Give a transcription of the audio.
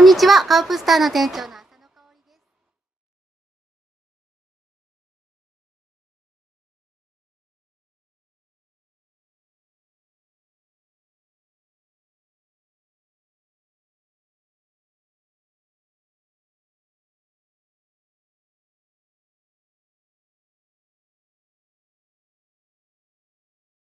こんにちは。カープスターの店長の